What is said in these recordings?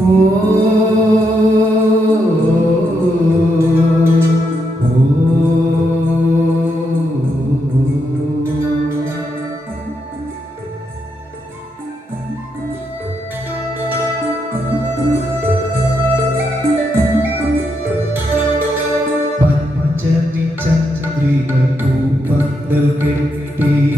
പഞ്ചമി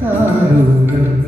താരോലം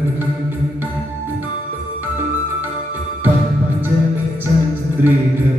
പഞ്ചമി ചന്ദ്രിക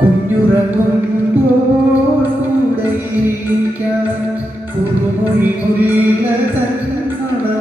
കുഞ്ഞുറങ്ങുമ്പോൾ കൂടെയിരിക്കാൻ കുറുമൊഴി മുല്ല തന്നണമുണ്ടല്ലോ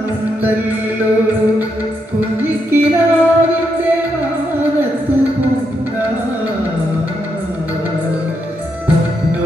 കുഞ്ഞിക്കിനാവിന്റെ മാനത്തു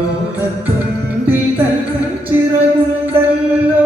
പൊന്നോണത്തുമ്പി തൻ ചിറകുണ്ടല്ലോ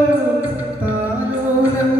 താലോലം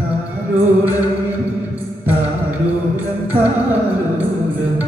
താലോലം താലോലം താലോലം.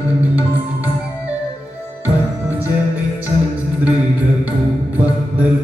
ചന്ദ്രിക പൂപ്പന്തൽ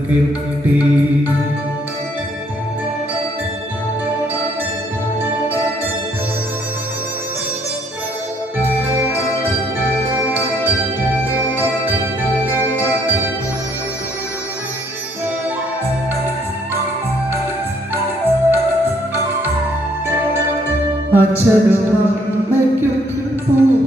അച്ഛനും അമ്മയ്ക്കും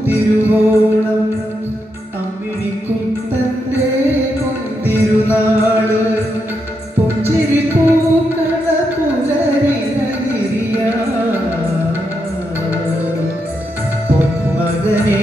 പൊന്മകനെ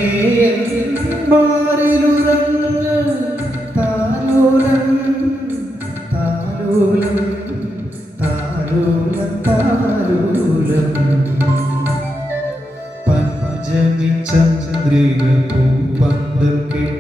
മാറിലുറങ്ങ് താലോലം താലോലം താലോലം താലോലം പഞ്ചമി ചന്ദ്രിക പൂപ്പന്തൽ കെട്ടി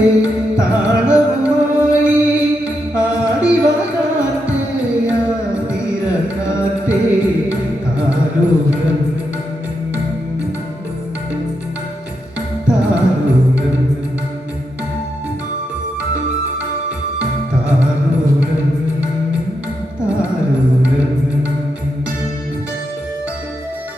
പാട്ടിന്റെ താളവുമായി ആടിവാകാട്ടെ ആതിരക്കാട്ടെ താലോലം താലോലം